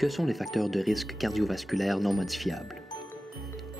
Que sont les facteurs de risque cardiovasculaire non modifiables?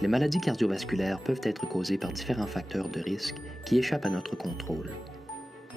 Les maladies cardiovasculaires peuvent être causées par différents facteurs de risque qui échappent à notre contrôle.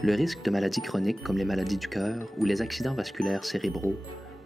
Le risque de maladies chroniques comme les maladies du cœur ou les accidents vasculaires cérébraux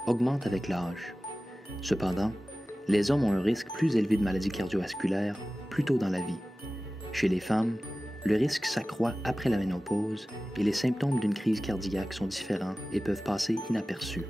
augmente avec l'âge. Cependant, les hommes ont un risque plus élevé de maladies cardiovasculaires plus tôt dans la vie. Chez les femmes, le risque s'accroît après la ménopause et les symptômes d'une crise cardiaque sont différents et peuvent passer inaperçus.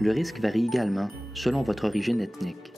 Le risque varie également selon votre origine ethnique.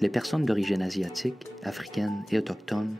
Les personnes d'origine asiatique, africaine et autochtone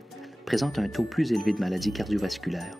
présentent un taux plus élevé de maladies cardiovasculaires.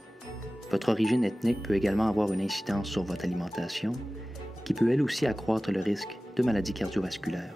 Votre origine ethnique peut également avoir une incidence sur votre alimentation, qui peut elle aussi accroître le risque de maladies cardiovasculaires.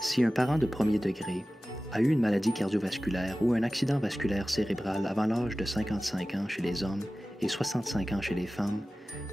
Si un parent de premier degré a eu une maladie cardiovasculaire ou un accident vasculaire cérébral avant l'âge de 55 ans chez les hommes et 65 ans chez les femmes,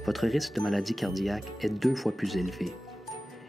votre risque de maladie cardiaque est deux fois plus élevé.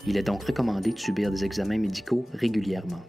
Il est donc recommandé de subir des examens médicaux régulièrement.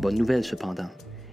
Bonne nouvelle cependant,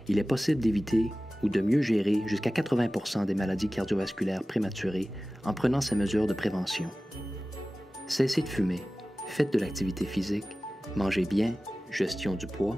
il est possible d'éviter ou de mieux gérer jusqu'à 80 des maladies cardiovasculaires prématurées en prenant ces mesures de prévention. Cessez de fumer, faites de l'activité physique, mangez bien, gestion du poids,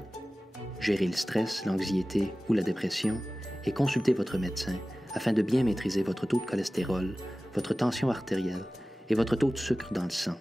gérez le stress, l'anxiété ou la dépression et consultez votre médecin afin de bien maîtriser votre taux de cholestérol, votre tension artérielle et votre taux de sucre dans le sang.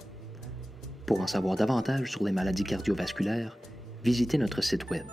Pour en savoir davantage sur les maladies cardiovasculaires, visitez notre site web